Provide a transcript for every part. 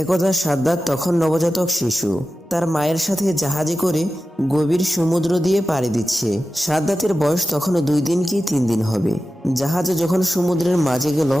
একদা সাদ্দাত তখন নবজাতক শিশু। তার মায়ের সাথে জাহাজে করে গভীর সমুদ্র দিয়ে পাড়ি দিচ্ছে। সাদ্দাতের বয়স তখন দুই দিন কি তিন দিন হবে। জাহাজে যখন সমুদ্রের মাঝে গেল,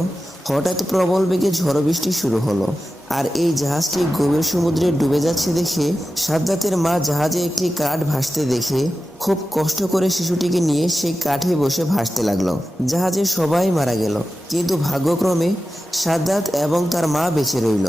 হঠাৎ প্রবল বেগে ঝড় বৃষ্টি শুরু হলো। আর এই জাহাজটি গভীর সমুদ্রে ডুবে যাচ্ছে দেখে সাদ্দাতের মা জাহাজে একটি কাঠ ভাসতে দেখে খুব কষ্ট করে শিশুটিকে নিয়ে সেই কাঠে বসে ভাসতে লাগল। জাহাজে সবাই মারা গেল। কিন্তু ভাগ্যক্রমে সাদ্দাত এবং তার মা বেঁচে রইল।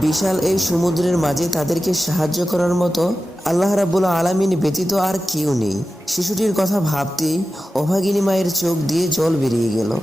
বিশাল এই সমুদ্রের মাঝে তাদেরকে সাহায্য করার মতো আল্লাহ রাবুল আলামিন ব্যতীত আর কেউ নেই। শিশুটির কথা ভাবতেই অভাগিনী মায়ের চোখ দিয়ে জল বেরিয়ে গেল।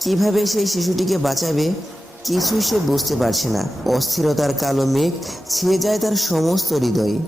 কীভাবে সেই শিশুটিকে বাঁচাবে কিছুই সে বুঝতে পারছে না। অস্থিরতার কালো মেঘ ছেয়ে যায় তার সমস্ত হৃদয়।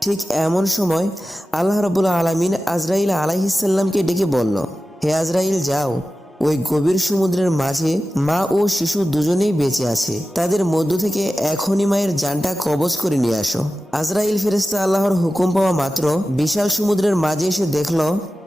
ঠিক এমন সময় আল্লাহ রবুল্লা আলমিন আজরাইল আলাইহিসাল্লামকে ডেকে বলল, হে আজরাইল, যাও। ওই গভীর সমুদ্রের মাঝে মা ও শিশু দুজনেই বেঁচে আছে। তাদের মধ্য থেকে এখনই মায়ের জানটা কবজ করে নিয়ে আসো। আজরাইল ফেরেস্তা আল্লাহর হুকুম পাওয়া মাত্র বিশাল সমুদ্রের মাঝে এসে দেখল,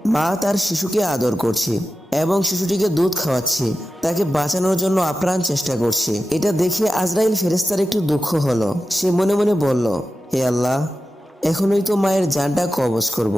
মা তার শিশুকে আদর করছে এবং শিশুটিকে দুধ খাওয়াচ্ছে। তাকে বাঁচানোর জন্য আপ্রাণ চেষ্টা করছে। এটা দেখে আজরাইল ফেরেস্তার একটু দুঃখ হলো। সে মনে মনে বলল, হে আল্লাহ, এখনই তো মায়ের জানটা কবজ করব।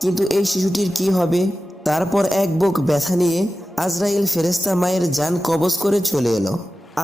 কিন্তু এই শিশুটির কি হবে? তারপর এক বুক ব্যথা নিয়ে আজরাইল ফেরেস্তা মায়ের জান কবজ করে চলে এলো।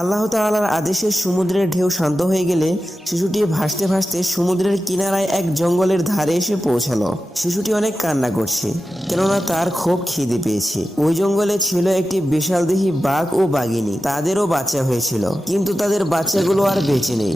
আল্লাহ তাআলার আদেশে সমুদ্রের ঢেউ শান্ত হয়ে গেলে শিশুটি ভাসতে ভাসতে সমুদ্রের কিনারায় এক জঙ্গলের ধারে এসে পৌঁছালো। শিশুটি অনেক কান্না করছে, কেননা তার খুব খিদে পেয়েছে। ওই জঙ্গলে ছিল একটি বিশালদেহী বাঘ ও বাঘিনী, তাদেরও বাচ্চা হয়েছিল, কিন্তু তাদের বাচ্চাগুলো আর বেঁচে নেই।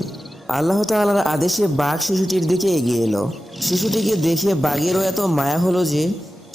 আল্লাহ তাআলার আদেশে বাঘ শিশুটির দিকে এগিয়ে এলো। শিশুটিকে দেখে বাঘেরও এত মায়া হলো যে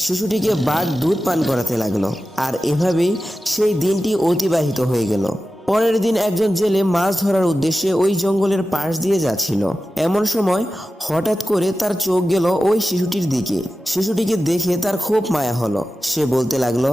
শিশুটিকে বাঘ দুধ পান করাতে লাগল, আর এভাবেই সেই দিনটি অতিবাহিত হয়ে গেল। পরের দিন একজন জেলে মাছ ধরার উদ্দেশ্যে ওই জঙ্গলের পাশ দিয়ে যাচ্ছিল। এমন সময় হঠাৎ করে তার চোখ গেল ওই শিশুটির দিকে। শিশুটিকে দেখে তার খুব মায়া হলো। সে বলতে লাগল,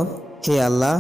হে আল্লাহ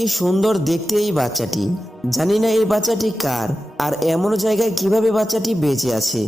কি সুন্দর দেখতে এই বাচ্চাটি? জানি না এই বাচ্চাটি কার, আর এমন জায়গায় কীভাবে বাচ্চাটি বেঁচে আছে?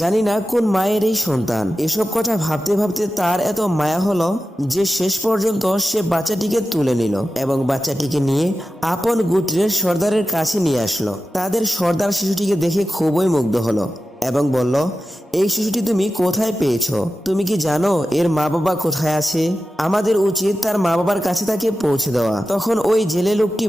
জানি না কোন মায়ের এই সন্তান। এসব কথা ভাবতে ভাবতে তার এত মায়া হলো যে শেষ পর্যন্ত সে বাচ্চাটিকে তুলে নিল এবং বাচ্চাটিকে নিয়ে আপন গুত্রের সর্দারের কাছে নিয়ে আসলো। তাদের সর্দার শিশুটিকে দেখে খুবই মুগ্ধ হলো। এবং বলল, এই শিশুটি তুমি কোথায় পেয়েছ? তুমি কি জানো এর মা বাবা কোথায় আছে? আমাদের উচিত তার মা বাবার কাছে তাকে পৌঁছে দেওয়া। তখন ওই জেলে লোকটি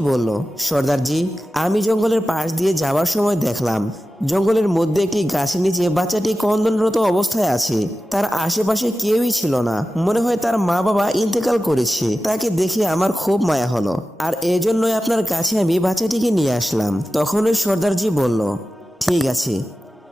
বলল, সর্দারজি, আমি জঙ্গলের পাশ দিয়ে যাওয়ার সময় দেখলাম। জঙ্গলের মধ্যে একটি গাছের নিচে বাচ্চাটি কন্দনরত অবস্থায় আছে। তার আশেপাশে কেউই ছিল না। মনে হয় তার মা বাবা ইন্তেকাল করেছে। তাকে দেখে আমার খুব মায়া হলো। আর এজন্যই আপনার কাছে আমি বাচ্চাটিকে নিয়ে আসলাম। তখন ওই সর্দারজি বলল, ঠিক আছে।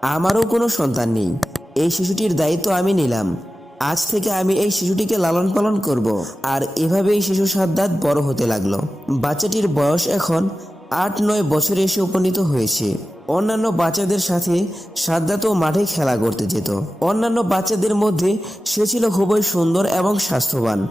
আমারও কোনো সন্তান নেই। এই শিশুটির দায়িত্ব আমি নিলাম। আজ থেকে আমি এই শিশুটিকে লালন পালন করব। আর এভাবেই শিশু সাদ্দাত বড় হতে লাগল। বাচ্চাটির বয়স এখন আট নয় বছরে এসে উপনীত হয়েছে। অন্যান্য বাচ্চাদের সাথে সাদ্দাতও মাঠে খেলা করতে যেত। অন্যান্য বাচ্চাদের মধ্যে সে ছিল খুবই সুন্দর এবং স্বাস্থ্যবান।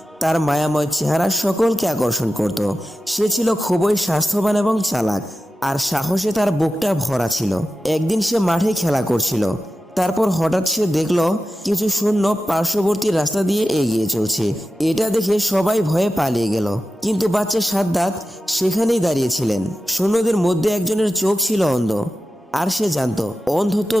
তার মায়াময় চেহারা সকলকে আকর্ষণ করত। সে ছিল খুবই স্বাস্থ্যবান এবং চালাক। আর সাহসে তার বুকটা ভরা ছিল। একদিন সে মাঠে খেলা করছিল। তারপর হঠাৎ সে দেখল, কিছু শূন্য পার্শ্ববর্তী রাস্তা দিয়ে এগিয়ে চলছে। এটা দেখে সবাই ভয়ে পালিয়ে গেল। কিন্তু বাচ্চা সাদ্দাত সেখানেই দাঁড়িয়েছিলেন সৈন্যদের মধ্যে একজনের চোখ ছিল অন্ধ। আর সে জানতো, অন্ধত্ব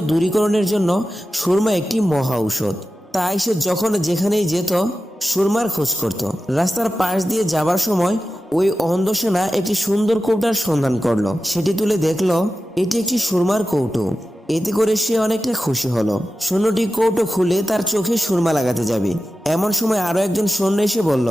দূরীকরণের জন্য সুরমা একটি মহা ঔষধ। তাই সে যখন যেখানেই যেত, সুরমার খোঁজ করত। রাস্তার পাশ দিয়ে যাবার সময় ওই অন্ধ সেনা একটি সুন্দর কৌটার সন্ধান করল। সেটি তুলে দেখল, এটি একটি সুরমার কৌটো। এতে করে সে অনেকটা খুশি হলো। সৈন্যটি কৌটো খুলে তার চোখে সুরমা লাগাতে যাবে। এমন সময় আরও একজন সৈন্য এসে বলল,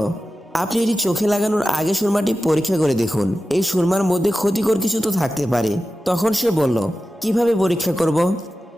আপনি এটি চোখে লাগানোর আগে সুরমাটি পরীক্ষা করে দেখুন। এই সুরমার মধ্যে ক্ষতিকর কিছু তো থাকতে পারে। তখন সে বলল, কীভাবে পরীক্ষা করব?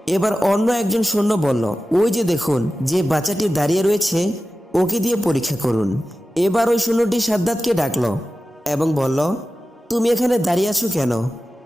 এবার অন্য একজন সৈন্য বলল, ওই যে দেখুন, যে বাচ্চাটি দাঁড়িয়ে রয়েছে, ওকে দিয়ে পরীক্ষা করুন। এবার ওই সৈন্যটি সাদ্দাতকে ডাকলো এবং বলল, তুমি এখানে দাঁড়িয়ে আছো কেন?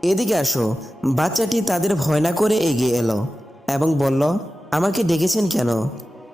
এদিকে আসো। বাচ্চাটি তাদের ভয় না করে এগিয়ে এলো এবং বলল, আমাকে ডেকেছেন কেন?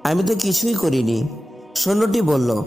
আমি তো কিছুই করিনি। সৈন্যটি বলল,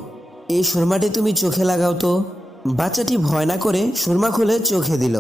এই সুরমাটি তুমি চোখে লাগাও তো। বাচ্চাটি ভয় না করে সুরমা খুলে চোখে দিল।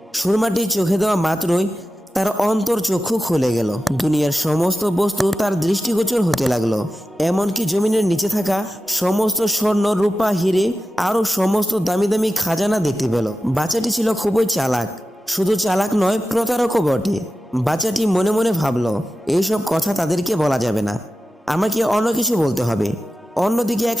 সুরমাটি চোখে দেওয়া মাত্রই তার অন্তর চক্ষু খুলে গেল। দুনিয়ার সমস্ত বস্তু তার দৃষ্টিগোচর হতে লাগল। এমনকি জমিনের নিচে থাকা সমস্ত স্বর্ণ, রূপা, হিরে, আরও সমস্ত দামি দামি খাজানা দেখতে পেল। বাচ্চাটি ছিল খুবই চালাক। শুধু চালাক নয়, প্রতারকও বটে। বাচ্চাটি মনে মনে ভাবলো, এইসব কথা তাদেরকে বলা যাবে না। আমাকে অন্য কিছু বলতে হবে। অন্যদিকে এক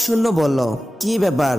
শূন্য বলল, কি ব্যাপার?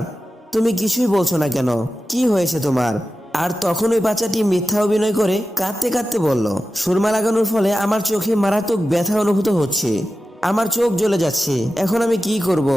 তুমি কিছুই বলছো না কেন? কি হয়েছে তোমার? আর তখন ওই বাচ্চাটি মিথ্যা অভিনয় করে কাঁদতে কাঁদতে বলল, সুরমা লাগানোর ফলে আমার চোখে মারাত্মক ব্যথা অনুভূত হচ্ছে। আমার চোখ জ্বলে যাচ্ছে। এখন আমি কি করব।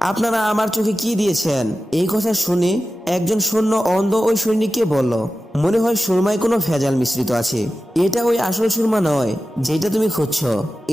আপনারা আমার চোখে কি দিয়েছেন? এই কথা শুনে একজন সৈন্য অন্ধ ওই সৈনিককে বলল মনে হয় সুরমায় কোনো ভেজাল মিশ্রিত আছে। এটা ওই আসল সুরমা নয়, যেটা তুমি খুঁজছ।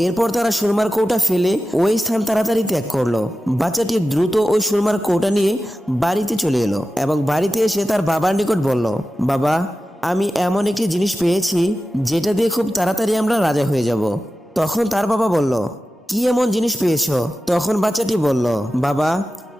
এরপর তারা সুরমার কৌটা ফেলে ওই স্থান তাড়াতাড়ি ত্যাগ করল। বাচ্চাটি দ্রুত ওই সুরমার কৌটা নিয়ে বাড়িতে চলে এলো এবং বাড়িতে এসে তার বাবার নিকট বলল, বাবা, আমি এমন একটি জিনিস পেয়েছি যেটা দিয়ে খুব তাড়াতাড়ি আমরা রাজা হয়ে যাব। তখন তার বাবা বলল, কি এমন জিনিস পেয়েছ? তখন বাচ্চাটি বলল, বাবা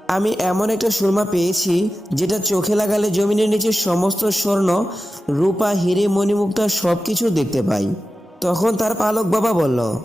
আমি এমন একটা সুরমা পেয়েছি, যেটা চোখে লাগালে জমিনের নিচে সমস্ত স্বর্ণ, রূপা, হিরে, মণিমুক্তা সব কিছু দেখতে পাই। তখন তার পালক বাবা বলল,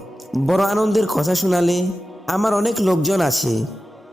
বড় আনন্দের কথা শোনালে, আমার অনেক লোকজন আছে।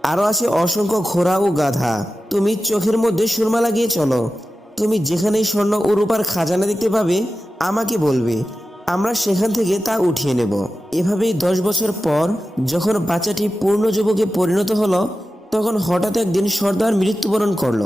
আরও আছে অসংখ্য ঘোড়া ও গাধা। তুমি চোখের মধ্যে সুরমা লাগিয়ে চলো। তুমি যেখানেই স্বর্ণ ও রূপার খাজানা দেখতে পাবে, আমাকে বলবে। আমরা সেখান থেকে তা উঠিয়ে নেব। এভাবেই দশ বছর পর, যখন বাচ্চাটি পূর্ণ যুবকে পরিণত হলো তখন হঠাৎ একদিন সর্দার মৃত্যুবরণ করল।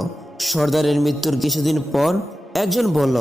সর্দারের মৃত্যুর কিছুদিন পর একজন বলল,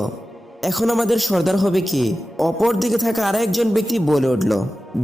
এখন আমাদের সর্দার হবে কি? অপর দিকে থাকা আরেকজন ব্যক্তি বলে উঠল,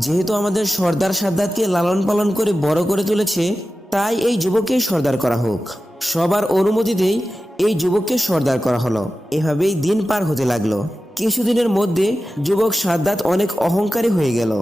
যেহেতু আমাদের সর্দার সাদ্দাতকে লালন পালন করে বড় করে তুলেছে, তাই এই যুবককেই সর্দার করা হোক। সবার অনুমতিতেই এই যুবককে সর্দার করা হলো। এভাবেই দিন পার হতে লাগল। কিছুদিনের মধ্যে যুবক সাদ্দাত অনেক অহংকারী হয়ে গেল।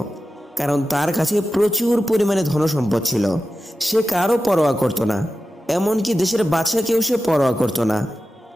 কারণ তার কাছে প্রচুর পরিমাণে ধনসম্পদ ছিল। সে কারও পরোয়া করতো না। এমনকি দেশের বাদশাকেও সে পরোয়া করতো না।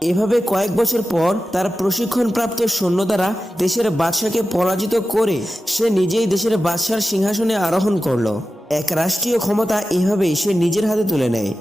এভাবে কয়েক বছর পর তার প্রশিক্ষণপ্রাপ্ত সৈন্য দ্বারা দেশের বাদশাকে পরাজিত করে সে নিজেই দেশের বাদশার সিংহাসনে আরোহণ করল। এক রাষ্ট্রীয় ক্ষমতা এভাবেই সে নিজের হাতে তুলে নেয়।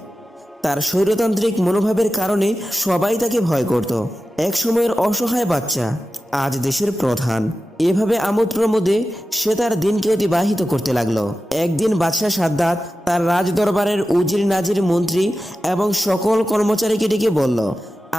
তার স্বৈরতান্ত্রিক মনোভাবের কারণে সবাই তাকে ভয় করত। এক সময়ের অসহায় বাচ্চা, আজ দেশের প্রধান। এভাবে আমোদ প্রমোদে সে তার দিনকে অতিবাহিত করতে লাগল। একদিন বাদশাহ সাদ্দাত তার রাজ দরবারের উজির নাজির মন্ত্রী এবং সকল কর্মচারীকে ডেকে বলল,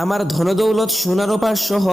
আমার ধনদৌলত সোনারোপা সহ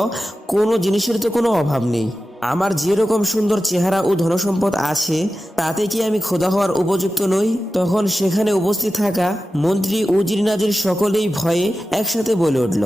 কোনো জিনিসের তো কোনো অভাব নেই। আমার যেরকম সুন্দর চেহারা ও ধনসম্পদ আছে, তাতে কি আমি খোদা হওয়ার উপযুক্ত নই? তখন সেখানে উপস্থিত থাকা মন্ত্রী উজির নাজির সকলেই ভয়ে একসাথে বলে উঠল,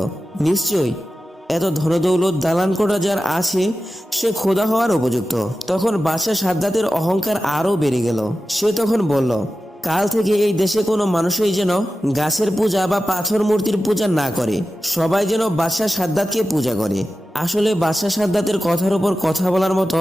নিশ্চয়ই। এত ধনদৌলত দালান কোটা যার আছে, সে খোদা হওয়ার উপযুক্ত। তখন বাদশাহ সাদ্দাতের অহংকার আরও বেড়ে গেল। সে তখন বলল, কাল থেকে এই দেশে কোনো মানুষই যেন গাছের পূজা বা পাথর মূর্তির পূজা না করে। সবাই যেন বাদশাহ সাদ্দাতকে পূজা করে। আসলে বাদশাহ সাদ্দাতের কথার উপর কথা বলার মতো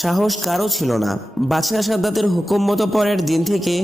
সাহস কারও ছিল না। বাদশাহ সাদ্দাতের হুকুম মতো পরের দিন থেকে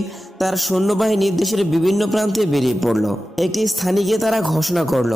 তার সৈন্যবাহিনী দেশের বিভিন্ন প্রান্তে বেরিয়ে পড়ল। একটি স্থানে গিয়ে তারা ঘোষণা করল,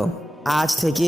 আজ থেকে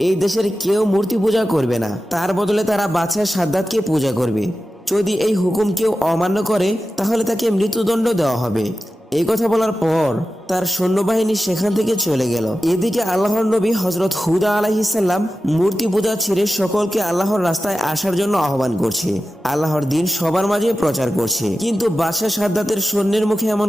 এই দেশের কেউ মূর্তি পূজা করবে না। তার বদলে তারা বাদশাহ সাদ্দাতকে পূজা করবে। যদি এই হুকুম কেউ অমান্য করে, তাহলে তাকে মৃত্যুদণ্ড দেওয়া হবে। এই কথা বলার পর তার সৈন্যবাহিনী সেখান থেকে চলে গেল। এদিকে আল্লাহর নবী হজরত হুদা আলাহিসাল্লাম মূর্তি পূজা ছেড়ে সকলকে আল্লাহর রাস্তায় আসার জন্য আহ্বান করছে। আল্লাহর দিন সবার মাঝে প্রচার করছে। কিন্তু বাদশাহ সাদ্দাতের সৈন্যের মুখে এমন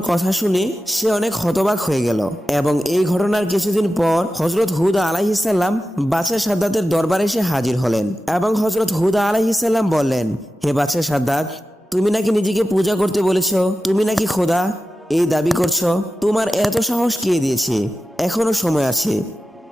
কথা শুনে সে অনেক হতবাক হয়ে গেল। এবং এই ঘটনার কিছুদিন পর হজরত হুদা আলাহিসাল্লাম বাদশাহ সাদ্দাতের দরবারে এসে হাজির হলেন এবং হজরত হুদা আলাহিসাল্লাম বললেন, হে বাদশাহ সাদ্দাত, তুমি নাকি নিজেকে পূজা করতে বলেছ? তুমি নাকি খোদা? এই দাবি করছ? তোমার এত সাহস কে দিয়েছে? এখনও সময় আছে।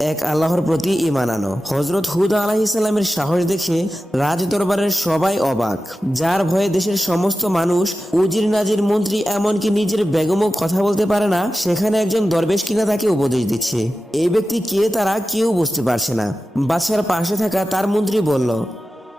এক আল্লাহর প্রতি ইমান আনো। হজরত হুদা আলাহিসাল্লামের সাহস দেখে রাজ দরবারের সবাই অবাক। যার ভয়ে দেশের সমস্ত মানুষ উজির নাজির মন্ত্রী এমনকি নিজের বেগমও কথা বলতে পারে না, সেখানে একজন দরবেশ কিনা তাকে উপদেশ দিচ্ছে। এই ব্যক্তি কে তারা কেউ বুঝতে পারছে না। বাদশার পাশে থাকা তার মন্ত্রী বলল,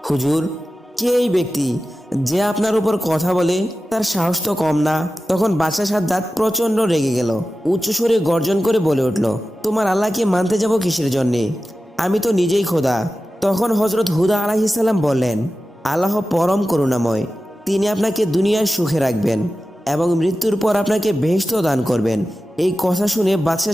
হুজুর, কে এই ব্যক্তি? যে আপনার উপর কথা বলে, তার সাহস তো কম না। তখন বাচ্চা সাদ্দাত প্রচণ্ড রেগে গেল। উচ্চস্বরে গর্জন করে বলে উঠল, তোমার আল্লাহকে মানতে যাব কিসের জন্যে? আমি তো নিজেই খোদা। তখন হজরত হুদা আলাহিসাল্লাম বললেন, আল্লাহ পরম করুণাময়। তিনি আপনাকে দুনিয়ার সুখে রাখবেন এবং মৃত্যুর পর আপনাকে বেহেশত দান করবেন। এই কথা শুনে বাদশাহ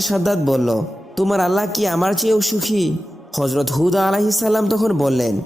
সাদ্দাত বলল, তোমার আল্লাহ কি আমার চেয়েও সুখী? হজরত হুদা আলাহিসাল্লাম তখন বললেন,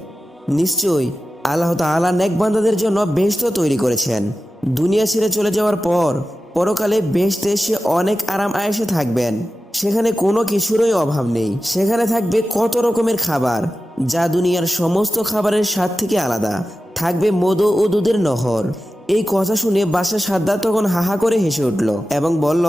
নিশ্চয়ই। আল্লাহ তাআলা নেক বান্দাদের জন্য বেহেশত তৈরি করেছেন। দুনিয়া ছেড়ে চলে যাওয়ার পর, পরকালে বেহেশতে সে অনেক আরাম আয়েসে থাকবেন। সেখানে কোনো কিছুরই অভাব নেই। সেখানে থাকবে কত রকমের খাবার, যা দুনিয়ার সমস্ত খাবারের স্বাদ থেকে আলাদা। থাকবে মধু ও দুধের নহর। এই কথা শুনে বাদশাহ সাদ্দাত তখন হাহা করে হেসে উঠল এবং বলল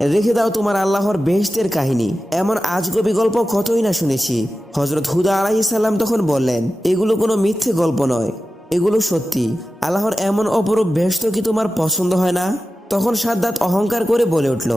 রেখে দাও তোমার আল্লাহর বেহেশতের কাহিনী। এমন আজগবি গল্প কতই না শুনেছি। হজরত হুদা আলাহি সাল্লাম তখন বললেন, এগুলো কোনো মিথ্যে গল্প নয়। এগুলো সত্যি। আল্লাহর এমন অপরূপ বেহেশত কি তোমার পছন্দ হয় না? তখন সাদ্দাত অহংকার করে বলে উঠল,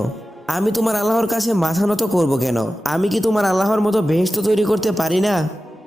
আমি তোমার আল্লাহর কাছে মাথা নত করব কেন? আমি কি তোমার আল্লাহর মতো বেহেশত তৈরি করতে পারি না?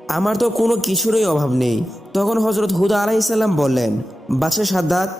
আমার তো কোনো কিছুরই অভাব নেই। তখন হজরত হুদা আলাইসাল্লাম বললেন, বাদশাহ সাদ্দাত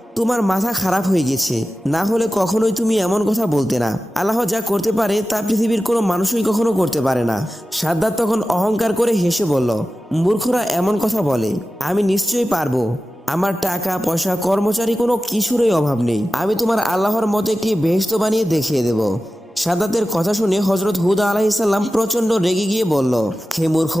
তোমার মাথা খারাপ হয়ে গেছে। না হলে কখনোই তুমি এমন কথা বলতে না। আল্লাহ যা করতে পারে, তা পৃথিবীর কোনো মানুষই কখনো করতে পারে না। সাদ্দার তখন অহংকার করে হেসে বলল, মূর্খরা এমন কথা বলে, আমি নিশ্চয়ই পারব। আমার টাকা, পয়সা, কর্মচারী কোনো কিছুরই অভাব নেই। আমি তোমার আল্লাহর মতো একটি বেহস্ত বানিয়ে দেখিয়ে দেব। সাদাতের কথা শুনে হজরত হুদা আলাহিসাল্লাম প্রচণ্ড রেগে গিয়ে বলল, হে মূর্খ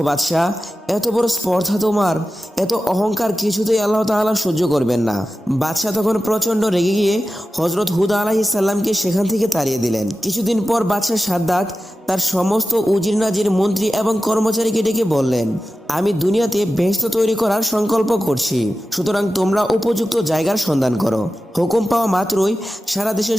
বাদশাহ, এত বড় স্পর্ধা তোমার, এত অহংকার কিছুতেই আল্লাহ তাআলা সহ্য করবেন না। বাদশাহ তখন প্রচণ্ড রেগে গিয়ে হজরত হুদা আলাহিসাল্লামকে সেখান থেকে তাড়িয়ে দিলেন। কিছুদিন পর বাদশাহ সাদ্দাত তার সমস্ত উজির নাজির মন্ত্রী এবং কর্মচারীকে ডেকে বললেন আমি দুনিয়াতে বেহেস্ত তৈরি করার সংকল্প করছি। সুতরাং তোমরা উপযুক্ত জায়গার সন্ধান করো। হুকুম পাওয়া মাত্রই সারা দেশের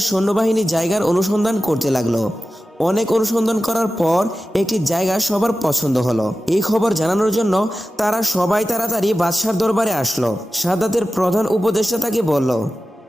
সৈন্যবাহিনী জায়গার অনুসন্ধান করতে লাগল। অনেক অনুসন্ধান করার পর একটি জায়গা সবার পছন্দ হলো। এই খবর জানানোর জন্য তারা সবাই তাড়াতাড়ি বাদশার দরবারে আসলো। সাদাতের প্রধান উপদেষ্টা তাকে বলল,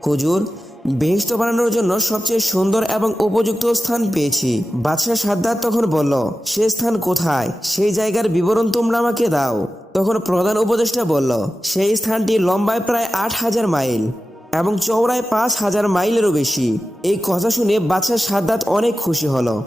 হুজুর বেহেস্ত বানানোর জন্য সবচেয়ে সুন্দর এবং উপযুক্ত স্থান পেয়েছি। বাদশাহ সাদ্দাত তখন বলল, সে স্থান কোথায়? সেই জায়গার বিবরণ তোমরা আমাকে দাও। তখন প্রধান উপদেষ্টা বলল, সেই স্থানটি লম্বায় প্রায় আট হাজার মাইল এবং চওড়ায় পাঁচ হাজার মাইলেরও বেশি। এই কথা শুনে বাদশাহ সাদ্দাত অনেক খুশি হলো।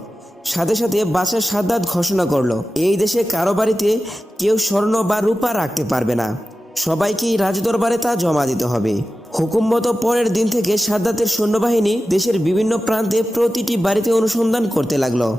সাথে সাথে বাদশাহ সাদ্দাত ঘোষণা করল, এই দেশে কারও বাড়িতে কেউ স্বর্ণ বা রূপা রাখতে পারবে না। সবাইকেই রাজদরবারে তা জমা দিতে হবে। হুকুম মতো পরের দিন থেকে সাদ্দাতের সৈন্যবাহিনী দেশের বিভিন্ন প্রান্তে প্রতিটি বাড়িতে অনুসন্ধান করতে লাগল।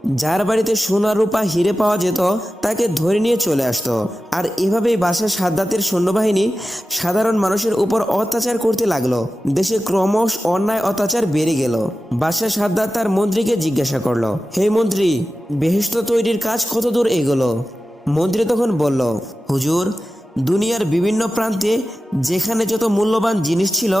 যার বাড়িতে সোনা, রূপা, হিরে পাওয়া যেত, তাকে ধরে নিয়ে চলে আসতো। আর এভাবেই বাসা সাদ্দাতের সৈন্যবাহিনী সাধারণ মানুষের উপর অত্যাচার করতে লাগল। দেশে ক্রমশ অন্যায়, অত্যাচার বেড়ে গেল। বাসা সাদ্দাত তার মন্ত্রীকে জিজ্ঞাসা করল, হে মন্ত্রী বেহেস্ত তৈরির কাজ কতদূর এগোলো? মন্ত্রী তখন বলল, হুজুর দুনিয়ার বিভিন্ন প্রান্তে যেখানে যত মূল্যবান জিনিস ছিল,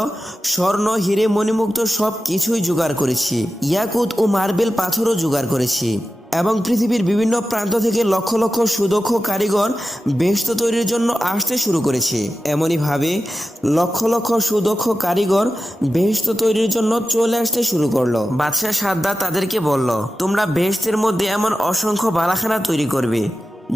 স্বর্ণ, হিরে, মণিমুক্ত সব কিছুই জোগাড় করেছি। ইয়াকুত ও মার্বেল পাথরও জোগাড় করেছি। এবং পৃথিবীর বিভিন্ন প্রান্ত থেকে লক্ষ লক্ষ সুদক্ষ কারিগর বেস্ত তৈরির জন্য আসতে শুরু করেছে। এমনইভাবে লক্ষ লক্ষ সুদক্ষ কারিগর বেহেস্ত তৈরির জন্য চলে আসতে শুরু করল। বাদশাহ সাদ্দা তাদেরকে বলল, তোমরা বেহেস্তের মধ্যে এমন অসংখ্য বালাখানা তৈরি করবে,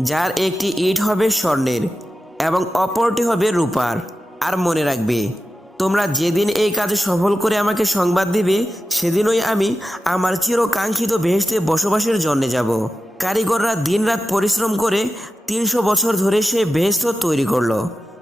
যার একটি ইট হবে স্বর্ণের। এবং অপরটি হবে রূপার। আর মনে রাখবে, তোমরা যেদিন এই কাজে সফল করে আমাকে সংবাদ দিবে, সেদিনই আমি আমার চিরকাঙ্ক্ষিত বেহেশতে বসবাসের জন্য যাব। কারিগররা দিনরাত পরিশ্রম করে তিনশো বছর ধরে সে বেহেস্ত তৈরি করল।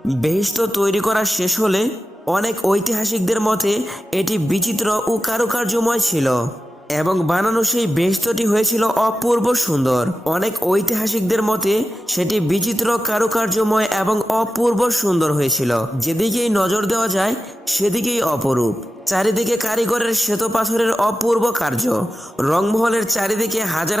বেহেস্ত তৈরি করা শেষ হলে অনেক ঐতিহাসিকদের মতে এটি বিচিত্র ও কারুকার্যময় ছিল। এবং বানানো সেই বেষ্টটি হয়েছিল অপূর্ব সুন্দর। অনেক ঐতিহাসিকদের মতে, সেটি বিচিত্র কারুকার্যময় এবং অপূর্ব সুন্দর হয়েছিল। যেদিকেই নজর দেওয়া যায়, সেদিকেই অপরূপ। চারিদিকে কারিগরের শ্বেত পাথরের অপূর্ব কার্য। রংমহলের চারিদিকে হাজার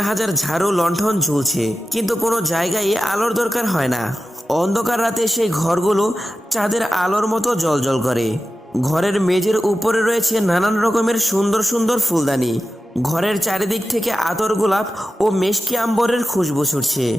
হাজার ঝাড়ু লণ্ঠন ঝুলছে। কিন্তু কোনো জায়গায় আলোর দরকার হয় না। অন্ধকার রাতে সেই ঘরগুলো চাঁদের আলোর মতো জলজল করে। ঘরের মেঝের উপরে রয়েছে নানান রকমের সুন্দর সুন্দর ফুলদানি। ঘরের চারিদিক থেকে আতর গোলাপ ও মেশকি আম্বরের খুশবু ছুটছে।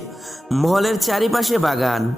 মহলের চারিপাশে বাগান।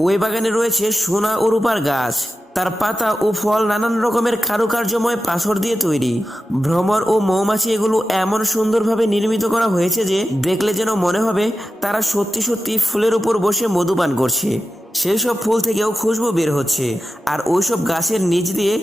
ওই বাগানে রয়েছে সোনা ও রূপার গাছ। তার পাতা ও ফল নানান রকমের কারুকার্যময় পাথর দিয়ে তৈরি। ভ্রমর ও মৌমাছি এগুলো এমন সুন্দরভাবে নির্মিত করা হয়েছে যে, দেখলে যেন মনে হবে তারা সত্যি সত্যি ফুলের উপর বসে মধুপান করছে। সেই সব ফুল থেকেও খুশবু বের হচ্ছে। আর ওইসব গাছের নিচ দিয়ে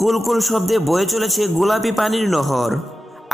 কুলকুল শব্দে বয়ে চলেছে গোলাপি পানির নহর।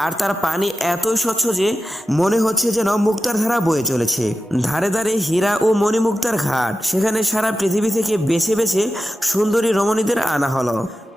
আর তার পানি এতই স্বচ্ছ যে মনে হচ্ছে যেন মুক্তার ধারা বয়ে চলেছে। ধারে ধারে হীরা ও মণিমুক্তার ঘাট। সেখানে সারা পৃথিবী থেকে বেছে বেছে সুন্দরী রমণীদের আনা হলো।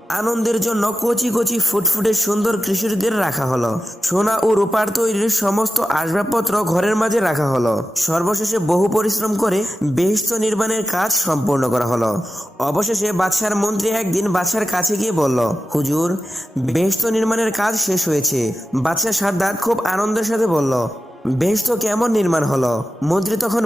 আনন্দের জন্য কচি কচি ফুটফুটে সুন্দর কৃষিদের রাখা হলো। সোনা ও রূপার তৈরির সমস্ত আসবাবপত্র ঘরের মাঝে রাখা হলো। সর্বশেষে বহু পরিশ্রম করে বেহিস্ত নির্মাণের কাজ সম্পূর্ণ করা হলো। অবশেষে বাদশার মন্ত্রী একদিন বাদশার কাছে গিয়ে বলল, হুজুর, বেহিস্ত নির্মাণের কাজ শেষ হয়েছে। বাদশাহ সাদ্দাত খুব আনন্দের সাথে বলল, বেহিস্ত কেমন নির্মাণ হলো? মন্ত্রী তখন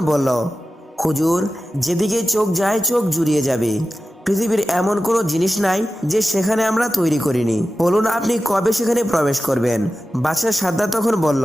বলল, হুজুর, যেদিকে চোখ যায় চোখ জুড়িয়ে যাবে। পৃথিবীর এমন কোনো জিনিস নাই যে সেখানে আমরা তৈরি করিনি। বলুন আপনি কবে সেখানে প্রবেশ করবেন? বাচ্চা সাদ্দাত তখন বলল,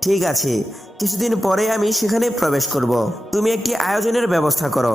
ঠিক আছে, কিছুদিন পরে আমি সেখানে প্রবেশ করব। তুমি একটি আয়োজনের ব্যবস্থা করো।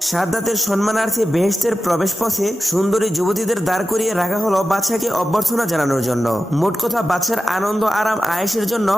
সাদ্দাতের সম্মানার্থে বেহেস্তের প্রবেশ পথে সুন্দরী যুবতীদের দাঁড় করিয়ে রাখা হলো বাচ্চাকে অভ্যর্থনা জানানোর জন্য। মোট কথা বাচ্চার আনন্দ, আরাম আয়েসের জন্য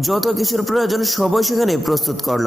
যত কিছুর প্রয়োজন সবই সেখানে প্রস্তুত করল।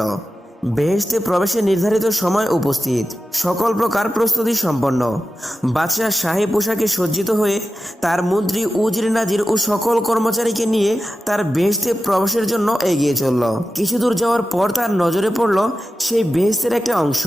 বেহেস্তে প্রবেশের নির্ধারিত সময় উপস্থিত। সকল প্রকার প্রস্তুতি সম্পন্ন। বাদশাহ শাহী পোশাকে সজ্জিত হয়ে তার মন্ত্রী উজির নাজির ও সকল কর্মচারীকে নিয়ে তার বেহেস্তে প্রবেশের জন্য এগিয়ে চলল। কিছু দূর যাওয়ার পর তার নজরে পড়ল সেই বেহেস্তের একটা অংশ।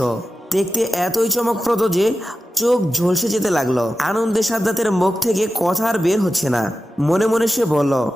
দেখতে এতই চমকপ্রদ যে চোখ ঝলসে যেতে লাগল। আনন্দে সাদ্দাতের মুখ থেকে কথা আর বের হচ্ছে না। মনে মনে সে বলল,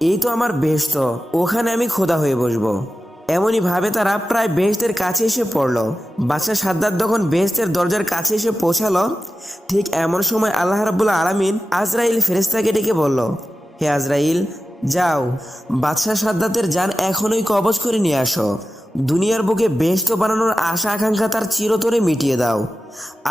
এই তো আমার বেহেস্ত ওখানে আমি খোদা হয়ে বসবো। এমনই ভাবে তারা প্রায় বেহেস্তের কাছে এসে পড়ল। বাদশাহ সাদ্দার যখন বেহেস্তের দরজার কাছে এসে পৌঁছালো, ঠিক এমন সময় আল্লাহ রাবুল্লাহ আলামিন আজরাইল ফেরেস্তাকে ডেকে বলল, হে আজরাইল, যাও। বাদশাহ সাদ্দাতের যান এখনই কবজ করে নিয়ে আসো। দুনিয়ার বুকে বেহেস্ত বানানোর আশা আকাঙ্ক্ষা তার চিরতরে মিটিয়ে দাও।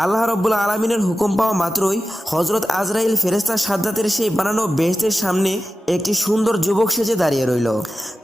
আল্লাহ রব্বুল আলমিনের হুকুম পাওয়া মাত্রই হজরত আজরাইল ফেরেস্তা সাদ্দাতের সেই বানানো বেহেস্তের সামনে একটি সুন্দর যুবক সেজে দাঁড়িয়ে রইল।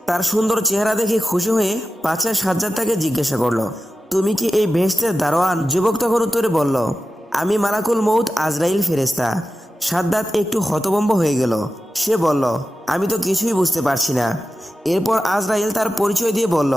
তার সুন্দর চেহারা দেখে খুশি হয়ে পাঁচা সাজ্জাদ তাকে জিজ্ঞাসা করল, তুমি কি এই বেহেস্তের দারোয়ান? যুবক তখন উত্তরে বলল, আমি মালাকুল মৌত আজরাইল ফেরেস্তা সাদ্দাত একটু হতবম্ব হয়ে গেল। সে বলল, আমি তো কিছুই বুঝতে পারছি না। এরপর আজরাইল তার পরিচয় দিয়ে বলল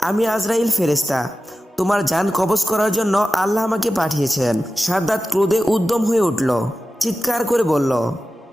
আমি আজরাইল ফেরেস্তা তোমার যান কবজ করার জন্য আল্লাহ আমাকে পাঠিয়েছেন। সাদ্দাত ক্রোধে উদ্যম হয়ে উঠল। চিৎকার করে বলল,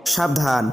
সাবধান।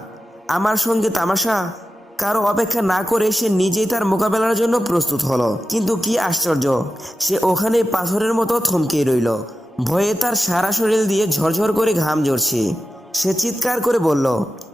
আমার সঙ্গে তামাশা। কারও অপেক্ষা না করে সে নিজেই তার মোকাবেলার জন্য প্রস্তুত হলো। কিন্তু কি আশ্চর্য, সে ওখানে পাথরের মতো থমকে রইল। ভয়ে তার সারা শরীর দিয়ে ঝরঝর করে ঘাম ঝরছে। সে চিৎকার করে বলল,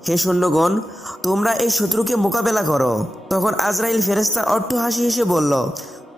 হে সৈন্যগণ, তোমরা এই শত্রুকে মোকাবেলা করো। তখন আজরাইল ফেরেস্তা অট্ট হাসি হেসে বলল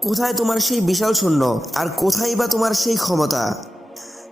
কোথায় তোমার সেই বিশাল সৈন্য আর কোথায় বা তোমার সেই ক্ষমতা?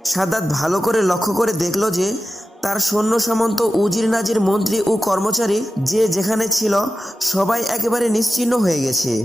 সাদ্দাত ভালো করে লক্ষ্য করে দেখল যে, তার সৈন্য সামন্ত উজির নাজির মন্ত্রী ও কর্মচারী যে যেখানে ছিল, সবাই একেবারে নিশ্চিহ্ন হয়ে গেছে।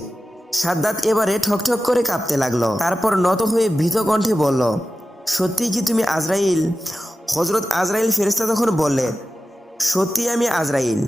সাদ্দাত এবারে ঠকঠক করে কাঁপতে লাগল। তারপর নত হয়ে ভীত কণ্ঠে বলল, সত্যি কি তুমি আজরাইল? হজরত আজরাইল ফেরেস্তা তখন বললেন সত্যি আমি আজরাইল।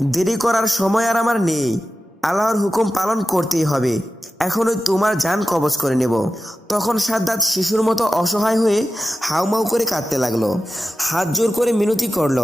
দেরি করার সময় আর আমার নেই। আল্লাহর হুকুম পালন করতেই হবে। এখনই তোমার যান কবজ করে নেব। তখন সাদ্দাত শিশুর মতো অসহায় হয়ে হাউমাউ করে কাঁদতে লাগল। হাত জোর করে মিনতি করল,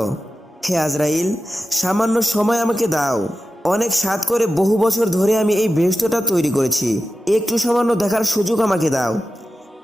হে আজরাইল, সামান্য সময় আমাকে দাও। অনেক সাত করে বহু বছর ধরে আমি এই বেহস্তটা তৈরি করেছি। একটু সামান্য দেখার সুযোগ আমাকে দাও।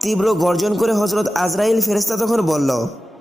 তীব্র গর্জন করে হজরত আজরাইল ফেরেস্তা তখন বলল,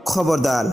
খবরদার,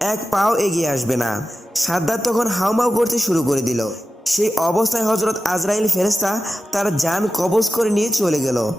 এক পাও এগিয়ে আসবে না। সাদ্দাত তখন হাউমাউ করতে শুরু করে দিল। সেই অবস্থায় হজরত আজরাইল ফেরেস্তা তার যান কবজ করে নিয়ে চলে গেল।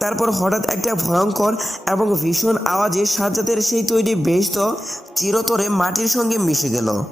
তারপর হঠাৎ একটা ভয়ঙ্কর এবং ভীষণ আওয়াজে সাজ্জাতের সেই তৈরি বেহস্ত চিরতরে মাটির সঙ্গে মিশে গেল।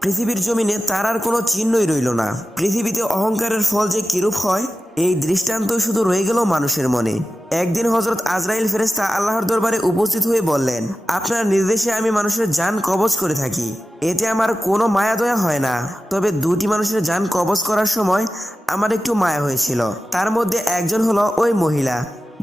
পৃথিবীর জমিনে তার আর কোনো চিহ্নই রইল না। পৃথিবীতে অহংকারের ফল যে কিরূপ হয় এই দৃষ্টান্ত শুধু রয়ে গেল মানুষের মনে। একদিন হজরত আজরাইল ফেরেস্তা আল্লাহর দরবারে উপস্থিত হয়ে বললেন, আপনার নির্দেশে আমি মানুষের যান কবজ করে থাকি। এতে আমার কোনো মায়া দয়া হয় না। তবে দুটি মানুষের যান কবজ করার সময় আমার একটু মায়া হয়েছিল। তার মধ্যে একজন হলো ওই মহিলা,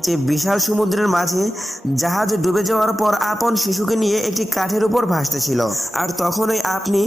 যে বিশাল সমুদ্রের মাঝে জাহাজ ডুবে যাওয়ার পর আপন শিশুকে নিয়ে একটি কাঠের উপর ভাসতেছিল। আর তখনই আপনি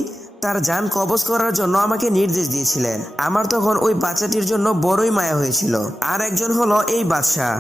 তার যান কবজ করার জন্য আমাকে নির্দেশ দিয়েছিলেন। আমার তখন ওই বাচ্চাটির জন্য বড়ই মায়া হয়েছিল। আর একজন হলো এই বাদশাহ,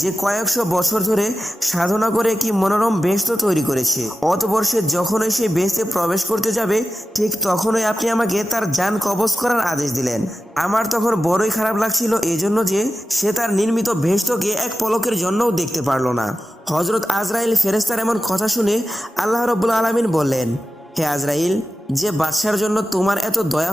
যে কয়েকশো বছর ধরে সাধনা করে কি মনোরম বেস্ত তৈরি করেছে। অতবর্ষে যখনই সে বেস্তে প্রবেশ করতে যাবে, ঠিক তখনই আপনি আমাকে তার যান কবজ করার আদেশ দিলেন। আমার তখন বড়ই খারাপ লাগছিল এই জন্য যে সে তার নির্মিত ভেস্তকে এক পলকের জন্যও দেখতে পারল না। হজরত আজরাইল ফেরেস্তার এমন কথা শুনে আল্লাহ রব্বুল আলমিন বললেন, হে আজরাইল যে বাদশার জন্য তোমার এত দয়া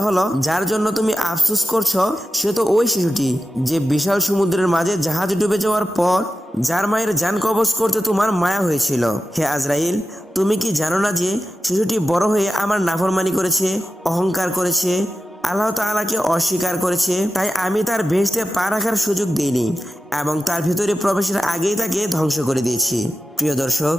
হলো, যার জন্য তুমি আফসুস করছ, সে তো ওই শিশুটি, যে বিশাল সমুদ্রের মাঝে জাহাজ ডুবে যাওয়ার পর যার মায়ের যান কবজ করতে তোমার মায়া হয়েছিল। হে আজরাইল, তুমি কি জানো না যে শিশুটি বড় হয়ে আমার নাফরমানি করেছে, অহংকার করেছে, আল্লাহ তাআলাকে অস্বীকার করেছে, তাই আমি তার ভেস্তে পা রাখার সুযোগ দিইনি এবং তার ভিতরে প্রবেশের আগেই তাকে ধ্বংস করে দিয়েছি। প্রিয় দর্শক,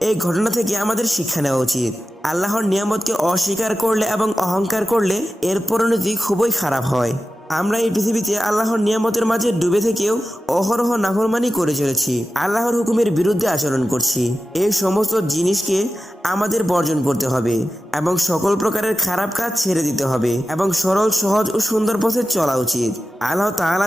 এই ঘটনা থেকে আমাদের শিক্ষা নেওয়া উচিত। আল্লাহর নিয়ামতকে অস্বীকার করলে এবং অহংকার করলে এর পরিণতি খুবই খারাপ হয়। আমরা এই পৃথিবীতে আল্লাহর নিয়ামতের মাঝে ডুবে থেকেও অহরহ নাফরমানি করে চলেছি। আল্লাহর হুকুমের বিরুদ্ধে আচরণ করছি। এই সমস্ত জিনিসকে আমাদের বর্জন করতে হবে এবং সকল প্রকারের খারাপ কাজ ছেড়ে দিতে হবে এবং সরল, সহজ ও সুন্দর পথে চলা উচিত। আল্লাহ তাআলা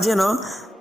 যেন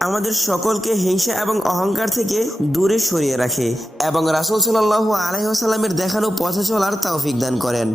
আমাদের সকলকে হিংসা এবং অহংকার থেকে দূরে সরিয়ে রাখে এবং রাসুল সাল্লাহ আলহিহাসাল্লামের দেখানো পথে চলার তৌফিক দান করেন।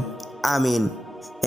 আমিন।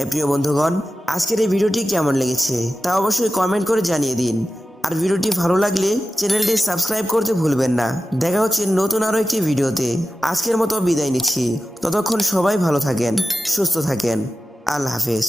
এ প্রিয় বন্ধুগণ, আজকের এই ভিডিওটি কেমন লেগেছে তা অবশ্যই কমেন্ট করে জানিয়ে দিন। আর ভিডিওটি ভালো লাগলে চ্যানেলটি সাবস্ক্রাইব করতে ভুলবেন না। দেখা হচ্ছে নতুন আরও একটি ভিডিওতে। আজকের মতো বিদায় নিচ্ছি। ততক্ষণ সবাই ভালো থাকেন, সুস্থ থাকেন। আল্লাহ হাফেজ।